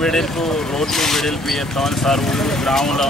వెడల్పు రోడ్లు వెడల్పు చేస్తామని సార్ ఊరు గ్రామంలో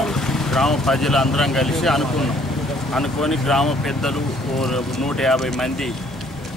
గ్రామ ప్రజలు అందరం కలిసి అనుకున్నాం. అనుకొని గ్రామ పెద్దలు ఓ నూట యాభై మంది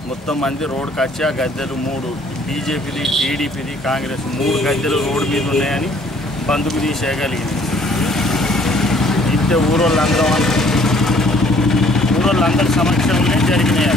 మొత్తం మంది రోడ్డుకి వచ్చి ఆ గద్దెలు మూడు బీజేపీది టీడీపీది కాంగ్రెస్ మూడు గద్దెలు రోడ్డు మీద ఉన్నాయని బందుకు తీసేయగలిగింది. ఇంతే ఊరోళ్ళందరం ఊరోళ్ళందరి సమక్షంలోనే జరిగినాయి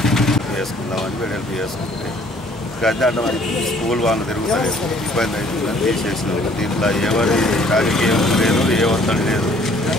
వేసుకుందామని వెడల్పు చేసుకుంటే గద్దె స్కూల్ వాళ్ళు తిరుగుతారు ఇబ్బంది అవుతుందని తీసేసినాం దీంట్లో ఎవరి రాజకీయం లేదు ఏ ఒత్తిడి లేదు.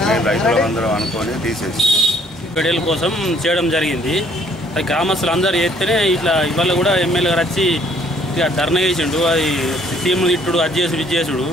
మేము రైతులు అందరం అనుకొని తీసేసి గడియల కోసం చేయడం జరిగింది. అది గ్రామస్తులు అందరూ చేస్తేనే ఇట్లా ఇవాళ కూడా ఎమ్మెల్యే గారు వచ్చి ఇక ధర్నా చేసిండు. అది సీఎం ఇట్టుడు అది చేసుడు ఇది చేసుడు.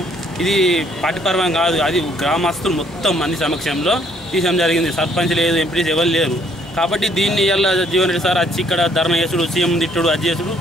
ఇది పార్టీపరమైన కాదు. అది గ్రామస్తులు మొత్తం మంది సమక్షంలో తీసేయడం జరిగింది. సర్పంచ్ లేదు ఎంపీస్ ఎవరు లేరు. కాబట్టి దీన్ని ఎలా జీవన్ రెడ్డి సార్ వచ్చి ఇక్కడ ధర్నా చేసుడు సీఎం తిట్టుడు అది చేసుడు.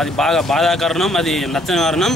అది బాగా బాధాకరణం అది నచ్చని కారణం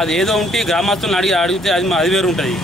అది ఏదో ఉంటే గ్రామస్తులను అడిగి అడిగితే అది మా- అది వేరు ఉంటుంది.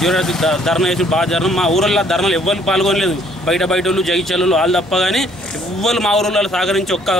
జీవరాజు ధర్నా చేసి బాగా జరగడం. మా ఊరల్లో ధర్నాలు ఎవ్వరు పాల్గొనలేదు. బయట బయట వాళ్ళు జగిత్యాలు వాళ్ళు తప్ప కానీ ఎవ్వరు మా ఊళ్ళో సహకరించి ఒక్క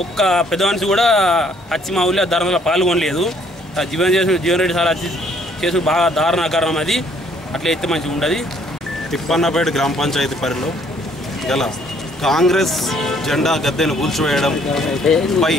ఒక్క పెద్ద మనిషి కూడా వచ్చి మా ఊళ్ళో ధర్నాలో పాల్గొనలేదు. ఆ చేసిన చేసి జీవన్ రెడ్డి సార్ వచ్చి చేసి బాగా దారుణాకరణం అది. అట్లా అయితే మంచిగా ఉండదు. తిప్పన్నపేట గ్రామ పంచాయతీ పరిలో గల కాంగ్రెస్ జెండా గద్దెను కూల్చివేయడం పై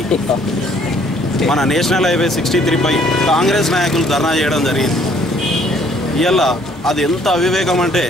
మన నేషనల్ హైవే సిక్స్టీ త్రీపై కాంగ్రెస్ నాయకులు ధర్నా చేయడం జరిగింది. ఇవాళ అది ఎంత అవివేకం అంటే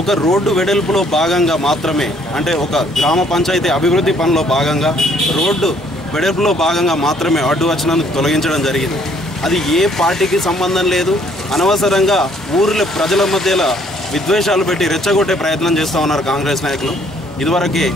ఒక రోడ్డు వెడల్పులో భాగంగా మాత్రమే అంటే ఒక గ్రామ పంచాయతీ అభివృద్ధి పనిలో భాగంగా రోడ్డు వెడల్పులో భాగంగా మాత్రమే అడ్డు వచ్చినందుకు తొలగించడం జరిగింది. అది ఏ పార్టీకి సంబంధం లేదు. అనవసరంగా ఊరిలో ప్రజల మధ్యలో విద్వేషాలు పెట్టి రెచ్చగొట్టే ప్రయత్నం చేస్తూ ఉన్నారు కాంగ్రెస్ నాయకులు. ఇదివరకే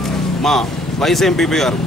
మా వైస్ ఎంపీపీ గారు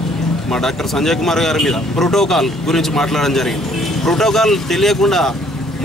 మా డాక్టర్ సంజయ్ కుమార్ గారి మీద ప్రోటోకాల్ గురించి మాట్లాడడం జరిగింది. ప్రోటోకాల్ తెలియకుండా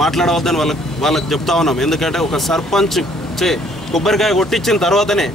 మాట్లాడవద్దని వాళ్ళకి వాళ్ళకి చెప్తా ఉన్నాం. ఎందుకంటే ఒక సర్పంచ్ చే కొబ్బరికాయ కొట్టించిన తర్వాతనే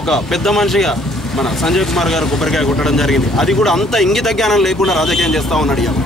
ఒక పెద్ద మనిషిగా మన సంజయ్ కుమార్ గారు కొబ్బరికాయ కొట్టడం జరిగింది. అది కూడా అంత ఇంగిత జ్ఞానం లేకుండా రాజకీయం చేస్తూ ఉన్నాడు ఇవాళ.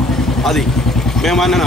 అది మేము ఆయన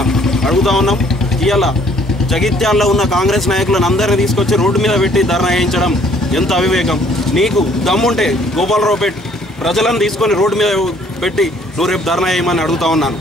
అడుగుతా ఉన్నాం. ఇవాళ జగిత్యాల్లో ఉన్న కాంగ్రెస్ నాయకులను అందరినీ తీసుకొచ్చి రోడ్డు మీద పెట్టి ధర్నా వేయించడం ఎంత అవివేకం. నీకు దమ్ముంటే గోపాలరావు పెట్టి ప్రజలను తీసుకొని రోడ్డు మీద పెట్టి నువ్వు రేపు ధర్నా వేయమని అడుగుతా ఉన్నాను.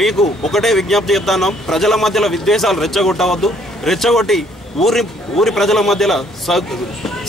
మీకు ఒకటే విజ్ఞప్తి చేస్తున్నాం ప్రజల మధ్యలో విద్వేషాలు రెచ్చగొట్టవద్దు. రెచ్చగొట్టి ఊరి ఊరి ప్రజల మధ్యలో స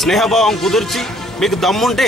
స్నేహభావం కుదిర్చి మీకు దమ్ముంటే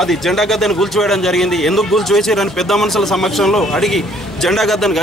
అది జెండా గద్దెను కూల్చివేయడం జరిగింది. ఎందుకు కూల్చివేసారని పెద్ద మనుషుల సమక్షంలో అడిగి జెండా గద్దెను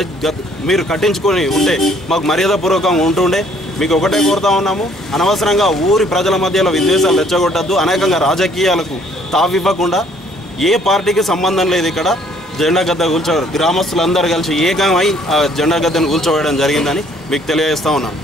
మీరు కట్టించుకొని ఉంటే మాకు మర్యాదపూర్వకంగా ఉంటుండే. మీకు ఒకటే కోరుతా ఉన్నాము. అనవసరంగా ఊరి ప్రజల మధ్యలో విద్వేషాలు రెచ్చగొట్టద్దు. అనేకంగా రాజకీయాలకు తావివ్వకుండా ఏ పార్టీకి సంబంధం లేదు ఇక్కడ. జెండా గద్ద కూల్చోవడం గ్రామస్తులందరూ కలిసి ఏకమై ఆ జెండా గద్దను కూల్చోవేయడం జరిగిందని మీకు తెలియజేస్తా ఉన్నాను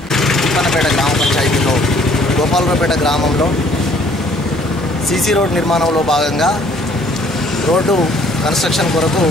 ఉప్పన్నపేట గ్రామ పంచాయతీలో గోపాలరావుపేట గ్రామంలో సీసీ రోడ్ నిర్మాణంలో భాగంగా రోడ్డు కన్స్ట్రక్షన్ కొరకు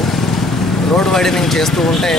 రోడ్డు వైడనింగ్ చేస్తూ ఉంటే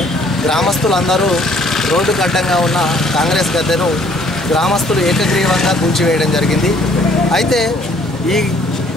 గ్రామస్తులందరూ రోడ్డుకు అడ్డంగా ఉన్న కాంగ్రెస్ గద్దెను గ్రామస్తులు ఏకగ్రీవంగా కూల్చివేయడం జరిగింది. అయితే ఈ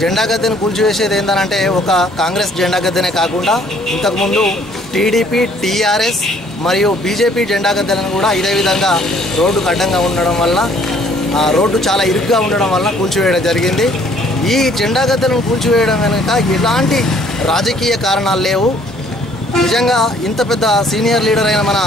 జెండా గద్దెను కూల్చివేసేది ఏంటంటే ఒక కాంగ్రెస్ జెండా గద్దెనే కాకుండా ఇంతకుముందు టీడీపీ టీఆర్ఎస్ మరియు బీజేపీ జెండా గద్దెలను కూడా ఇదే విధంగా రోడ్డు అడ్డంగా ఉండడం వల్ల ఆ రోడ్డు చాలా ఇరుగ్గా ఉండడం వల్ల కూల్చివేయడం జరిగింది. ఈ జెండా గద్దెలను కూల్చివేయడం వెనుక ఎలాంటి రాజకీయ కారణాలు లేవు. నిజంగా ఇంత పెద్ద సీనియర్ లీడర్ అయిన మన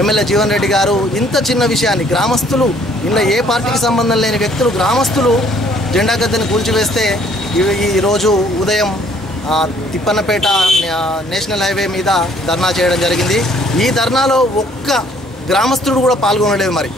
ఎమ్మెల్యే జీవన్ రెడ్డి గారు ఇంత చిన్న విషయాన్ని గ్రామస్తులు ఇందులో ఏ పార్టీకి సంబంధం లేని వ్యక్తులు గ్రామస్తులు జెండా గద్దెను కూల్చివేస్తే ఈరోజు ఉదయం తిప్పన్నపేట నేషనల్ హైవే మీద ధర్నా చేయడం జరిగింది. ఈ ధర్నాలో ఒక్క గ్రామస్తుడు కూడా పాల్గొనలేదు మరి.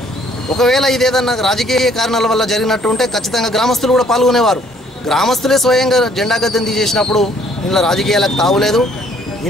ఒకవేళ ఇదేదన్నా రాజకీయ కారణాల వల్ల జరిగినట్టు ఉంటే ఖచ్చితంగా గ్రామస్తులు కూడా పాల్గొనేవారు. గ్రామస్తులే స్వయంగా జెండా గద్దెను తీసేసినప్పుడు ఇందులో రాజకీయాలకు తావులేదు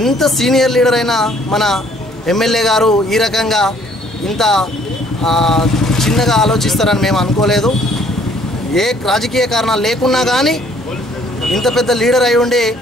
ఇంత సీనియర్ లీడర్ అయిన మన ఎమ్మెల్యే గారు ఈ రకంగా ఇంత చిన్నగా ఆలోచిస్తారని మేము అనుకోలేదు. ఏ రాజకీయ కారణాలు లేకున్నా కానీ ఇంత పెద్ద లీడర్ అయి ఉండి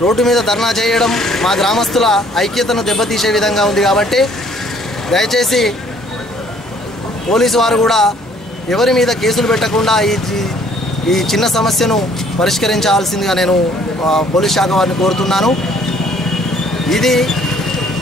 రోడ్డు మీద ధర్నా చేయడం మా గ్రామస్తుల ఐక్యతను దెబ్బతీసే విధంగా ఉంది కాబట్టి దయచేసి పోలీసు వారు కూడా ఎవరి మీద కేసులు పెట్టకుండా ఈ ఈ- చిన్న సమస్యను పరిష్కరించాల్సిందిగా నేను పోలీస్ శాఖ వారిని కోరుతున్నాను. ఇది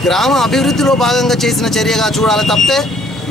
గ్రామ అభివృద్ధిలో భాగంగా చేసిన చర్యగా చూడాలి తప్పితే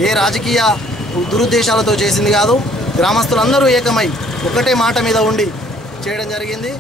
ఏ రాజకీయ దురుద్దేశాలతో చేసింది కాదు. గ్రామస్తులందరూ ఏకమై ఒకటే మాట మీద ఉండి చేయడం జరిగింది.